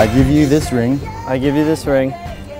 I give you this ring I give you this ring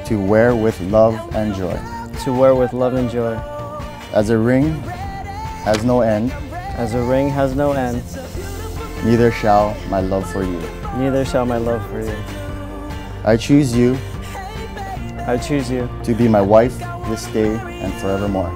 to wear with love and joy. to wear with love and joy. As a ring has no end, As a ring has no end, neither shall my love for you. neither shall my love for you. I choose you I choose you to be my wife this day and forevermore.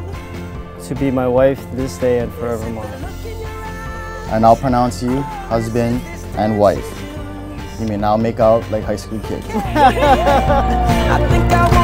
to be my wife this day and forevermore. And I'll pronounce you husband and wife. You may now make out like high school kids.